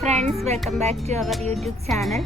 Friends welcome back to our YouTube channel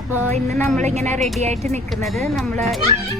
അപ്പോൾ ഇന്ന് നമ്മളിങ്ങനെ റെഡി ആയിട്ട് നിൽക്കുന്നത് നമ്മൾ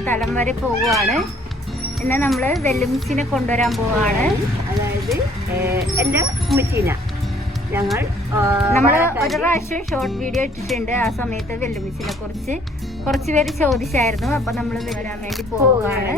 സ്ഥലം വരെ പോവുകയാണ്. ഇന്ന് നമ്മൾ വെല്ലുമിച്ചിനെ കൊണ്ടുവരാൻ പോവുകയാണ്. അതായത് എന്റെ ഉമ്മച്ചീന. ഞങ്ങൾ നമ്മൾ ഒരു പ്രാവശ്യം ഷോർട്ട് വീഡിയോ ഇട്ടിട്ടുണ്ട് ആ സമയത്ത് വെല്ലുമിച്ചിനെ കുറിച്ച്. കുറച്ച് പേര് ചോദിച്ചായിരുന്നു അപ്പം നമ്മൾ വരാൻ വേണ്ടി പോവുകയാണ്.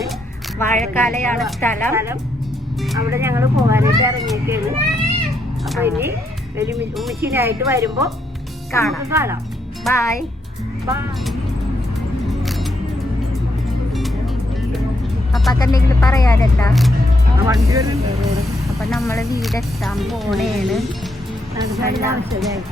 വാഴക്കാലയാണ് സ്ഥലം. സ്ഥലം. അവിടെ ഞങ്ങൾ പോകാനായിട്ട് ഇറങ്ങിയിട്ടുണ്ട് അപ്പോൾ ഇനി വലിയ ഉമ്മച്ചീനായിട്ട് വരുമ്പോ കാണാം. കാണാം ബായ് Bye. പപ്പാക്ക് എന്തെങ്കിലും പറയാനെന്താ. അപ്പൊ നമ്മൾ വീടെത്താൻ പോണേണ് നല്ല.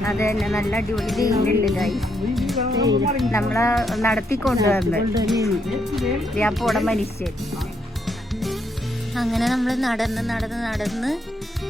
അത് തന്നെ നല്ല അടിപൊളി വെയിലുണ്ട് ഗൈസ് നമ്മളെ നടത്തിക്കൊണ്ടുവന്ന് ഞാൻ പോണ മനുഷ്യൻ അങ്ങനെ നമ്മൾ നടന്ന് നടന്ന് നടന്ന്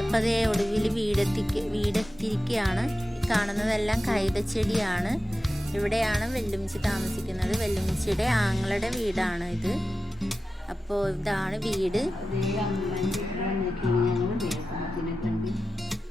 അപ്പം അതേ ഒടുവിൽ വീടെത്തിക്ക് വീടെത്തിയിരിക്കുകയാണ് കാണുന്നതെല്ലാം കൈതച്ചെടിയാണ്. ഇവിടെയാണ് വെല്ലുമിച്ചി താമസിക്കുന്നത്. വെല്ലുമിച്ചിയുടെ ആങ്ങളുടെ വീടാണ് ഇത്. അപ്പോൾ ഇതാണ് വീട്.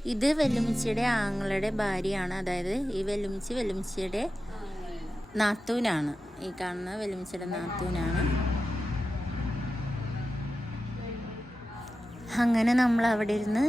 ഇത് വെല്ലുമിച്ചിയുടെ ആങ്ങളുടെ ഭാര്യയാണ്. അതായത് ഈ വെല്ലുമിച്ചി വെല്ലുമിച്ചിയുടെ നാത്തൂനാണ്. ഈ കാണുന്ന വെല്ലുമിച്ചിയുടെ നാത്തൂനാണ്. അങ്ങനെ നമ്മൾ അവിടെ ഇരുന്ന്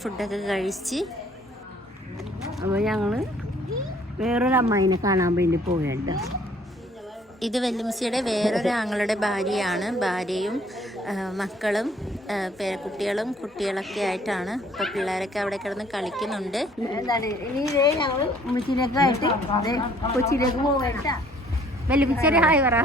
ഫുഡൊക്കെ കഴിച്ച്. അപ്പോൾ ഞങ്ങൾ വേറൊരു അമ്മായിനെ കാണാൻ വേണ്ടി പോകേണ്ട ഇത് വെല്ലുമിസിയുടെ വേറൊരു ആങ്ങളുടെ ഭാര്യയാണ്. ഭാര്യയും മക്കളും കുട്ടികളും പേരക്കുട്ടികളും കുട്ടികളൊക്കെ ആയിട്ടാണ് ഇപ്പൊ പിള്ളേരൊക്കെ അവിടെ കിടന്ന് കളിക്കുന്നുണ്ട്. കൊച്ചിയിലേക്ക് പോവേണ്ട. വെല്ലുമിച്ചൊരു ഹായ് പറ.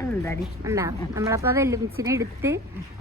എന്താടി? ഉണ്ടാ നമ്മളപ്പോ വെല്ലുമിച്ചിനെ എടുത്ത്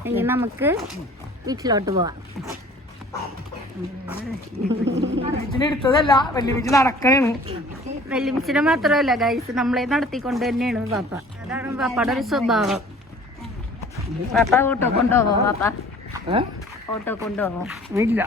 ഇനി നമുക്ക് വീട്ടിലോട്ട് പോവാം. എടുത്തതല്ല. വലിയ വെച്ച് നടക്കണേണ്. വെല്ലുമിച്ചിനെ മാത്രല്ല ഗൈസ് നമ്മളെ നടത്തിക്കൊണ്ട് തന്നെയാണ് പാപ്പ. അതാണ് പാപ്പയുടെ ഒരു സ്വഭാവം. പാപ്പ ഓട്ടോ കൊണ്ടുപോവോ പാപ്പ? ഓട്ടോ കൊണ്ടുപോവോ? ഇല്ല.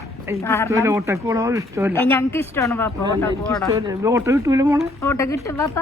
ഓട്ടോക്ക് പോണോ ഇഷ്ടമല്ല. ഞങ്ങൾക്ക് ഇഷ്ടമാണ് പാപ്പ ഓട്ടോ ഓട്ടോ കിട്ടൂല മോളെ? ഓട്ടോ കിട്ടും പാപ്പ.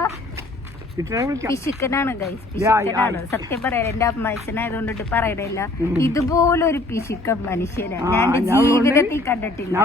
പിശുക്കനാണ് ഗൈസ് പിശുക്കനാണ്. സത്യം പറയാൻ എന്റെ അമ്മച്ചനായതുകൊണ്ടിട്ട് പറയണില്ല. ഇതുപോലെ ഒരു പിശുക്കൻ മനുഷ്യനാണ് ഞാൻ എന്റെ ജീവിതത്തിൽ കണ്ടിട്ടില്ല.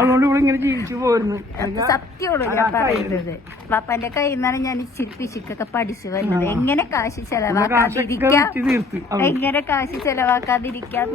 സത്യമുള്ളൂ ഞാൻ പറയുന്നത്. പാപ്പന്റെ കയ്യിൽ നിന്നാണ് ഞാൻ ഇച്ചിരി പിശുക്കൊക്കെ പഠിച്ചു വരുന്നത്. എങ്ങനെ കാശ് ചെലവാക്കാതിരിക്കാം? എങ്ങനെ കാശ് ചെലവാക്കാതിരിക്കാം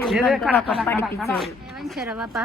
പാപ്പ പഠിപ്പിച്ചു ശരി പാപ്പ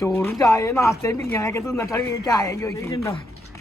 ചോറും ചായ നാസ്തയും ബിരിയാണിയൊക്കെ തിന്നിട്ടാണ് ചായ ചോദിക്കുന്നുണ്ടോ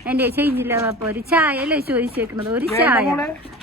എന്റെ ചെയ്യില്ല പാപ്പ ഒരു ചായ അല്ലേ ചോദിച്ചേക്കുന്നത്? ഒരു ചായ.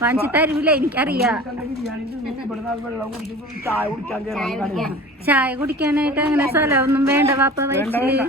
വാങ്ങിച്ചു തരൂല എനിക്കറിയാം. ചായ കുടിക്കാൻ കയറാൻ ചായ കുടിക്കാനായിട്ട് അങ്ങനെ സ്ഥലമൊന്നും വേണ്ട വാപ്പ വയറ്റിൽ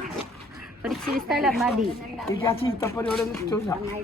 ഒരു ഇച്ചിരി സ്ഥലം മതി.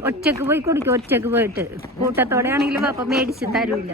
ഒറ്റയ്ക്ക് പോയി കുടിക്കും ഒറ്റയ്ക്ക് പോയിട്ട്. കൂട്ടത്തോടെ ആണെങ്കിലും വാപ്പ മേടിച്ച് തരൂല.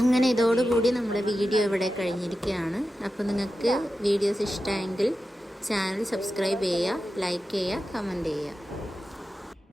അങ്ങനെ ഇതോടുകൂടി നമ്മുടെ വീഡിയോ ഇവിടെ കഴിഞ്ഞിരിക്കുകയാണ്. അപ്പോൾ നിങ്ങൾക്ക് വീഡിയോസ് ഇഷ്ടമെങ്കിൽ ചാനൽ സബ്സ്ക്രൈബ് ചെയ്യുക ലൈക്ക് ചെയ്യുക കമന്റ് ചെയ്യുക.